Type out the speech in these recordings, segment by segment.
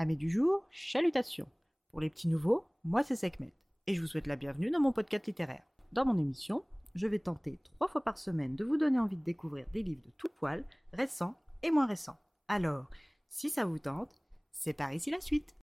Amis du jour, chalutations. Pour les petits nouveaux, moi c'est Sekhmet et je vous souhaite la bienvenue dans mon podcast littéraire. Dans mon émission, je vais tenter trois fois par semaine de vous donner envie de découvrir des livres de tout poil, récents et moins récents. Alors, si ça vous tente, c'est par ici la suite.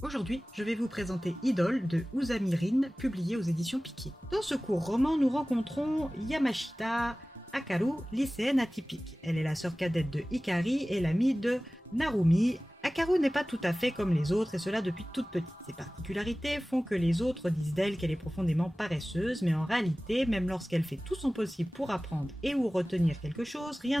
Aujourd'hui, je vais vous présenter Idole de Usami Rin, publié aux éditions Piquet. Dans ce court roman, nous rencontrons Yamashita Akaru, lycéenne atypique. Elle est la sœur cadette de Hikari et l'amie de Narumi. Akaru n'est pas tout à fait comme les autres et cela depuis toute petite. Ses particularités font que les autres disent d'elle qu'elle est profondément paresseuse, mais en réalité, même lorsqu'elle fait tout son possible pour apprendre et ou retenir quelque chose, rien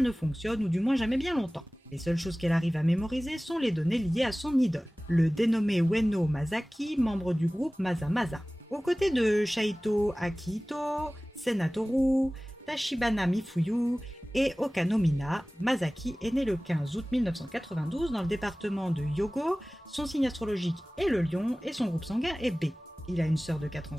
ne fonctionne ou du moins jamais bien longtemps. Les seules choses qu'elle arrive à mémoriser sont les données liées à son idole, le dénommé Ueno Masaki, membre du groupe Mazamaza. Aux côtés de Shaito Akito, Senatoru, Tachibana Mifuyu et Okanomina, Masaki est né le 15 août 1992 dans le département de Yogo. Son signe astrologique est le lion et son groupe sanguin est B. Il a une sœur de 4 ans,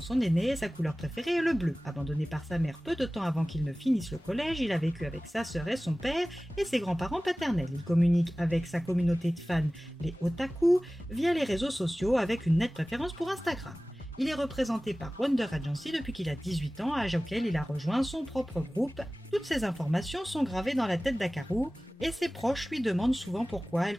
son aîné, sa couleur préférée est le bleu. Abandonné par sa mère peu de temps avant qu'il ne finisse le collège, il a vécu avec sa sœur et son père et ses grands-parents paternels. Il communique avec sa communauté de fans, les otaku, via les réseaux sociaux avec une nette préférence pour Instagram. Il est représenté par Wonder Agency depuis qu'il a 18 ans, âge auquel il a rejoint son propre groupe. Toutes ces informations sont gravées dans la tête d'Akaru, et ses proches lui demandent souvent pourquoi elle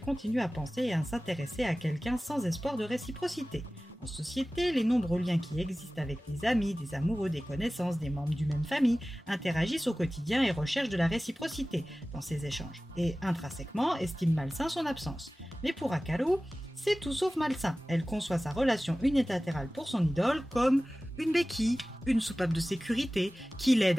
continue à penser et à s'intéresser à quelqu'un sans espoir de réciprocité. En société, les nombreux liens qui existent avec des amis, des amoureux, des connaissances, des membres d'une même famille interagissent au quotidien et recherchent de la réciprocité dans ces échanges, et intrinsèquement estiment malsain son absence. Mais pour Akaru, c'est tout sauf malsain. Elle conçoit sa relation unilatérale pour son idole comme une béquille, une soupape de sécurité qui l'aide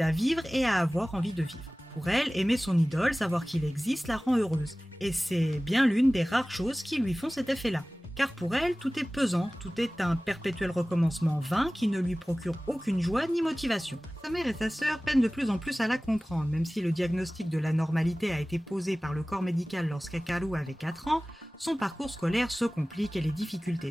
à vivre et à avoir envie de vivre. Pour elle, aimer son idole, savoir qu'il existe, la rend heureuse. Et c'est bien l'une des rares choses qui lui font cet effet-là car pour elle, tout est pesant, tout est un perpétuel recommencement vain qui ne lui procure aucune joie ni motivation. Sa mère et sa sœur peinent de plus en plus à la comprendre, même si le diagnostic de la normalité a été posé par le corps médical lorsqu'Akaru avait 4 ans, son parcours scolaire se complique et les difficultés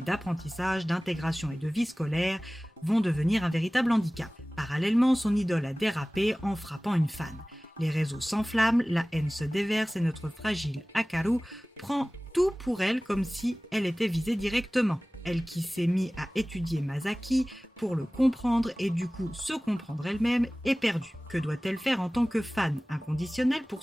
d'apprentissage, d'intégration et de vie scolaire vont devenir un véritable handicap. Parallèlement, son idole a dérapé en frappant une fan. Les réseaux s'enflamment, la haine se déverse et notre fragile Akaru prend tout pour elle comme si elle était visée directement. Elle qui s'est mise à étudier Masaki pour le comprendre et du coup se comprendre elle-même est perdue. Que doit-elle faire en tant que fan inconditionnelle pour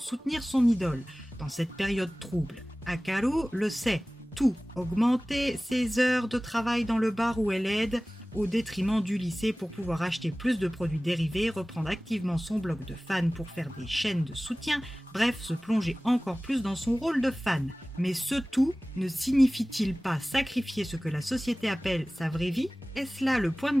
soutenir son idole? Dans cette période trouble Akaru le sait, tout. Augmenter ses heures de travail dans le bar où elle aide, au détriment du lycée pour pouvoir acheter plus de produits dérivés, reprendre activement son blog de fan pour faire des chaînes de soutien, bref, se plonger encore plus dans son rôle de fan. Mais ce tout ne signifie-t-il pas sacrifier ce que la société appelle sa vraie vie? Est-ce là le point de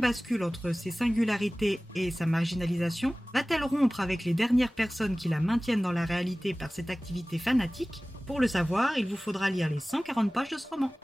bascule entre ses singularités et sa marginalisation? Va-t-elle rompre avec les dernières personnes qui la maintiennent dans la réalité par cette activité fanatique? Pour le savoir, il vous faudra lire les 140 pages de ce roman.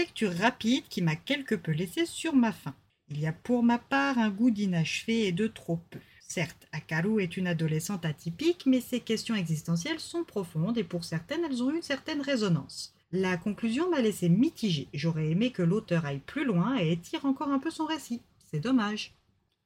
Lecture rapide qui m'a quelque peu laissé sur ma faim. Il y a pour ma part un goût d'inachevé et de trop peu. Certes, Akaru est une adolescente atypique, mais ses questions existentielles sont profondes et pour certaines, elles ont une certaine résonance. La conclusion m'a laissé mitigée. J'aurais aimé que l'auteur aille plus loin et étire encore un peu son récit. C'est dommage.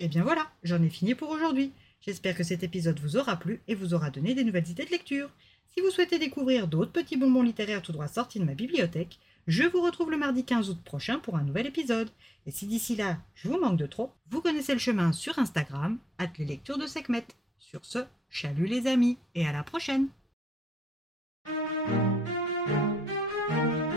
Et eh bien voilà, j'en ai fini pour aujourd'hui. J'espère que cet épisode vous aura plu et vous aura donné des nouvelles idées de lecture. Si vous souhaitez découvrir d'autres petits bonbons littéraires tout droit sortis de ma bibliothèque, je vous retrouve le mardi 15 août prochain pour un nouvel épisode. Et si d'ici là, je vous manque de trop, vous connaissez le chemin sur Instagram, at les lectures de Sekhmet. Sur ce, chalut les amis et à la prochaine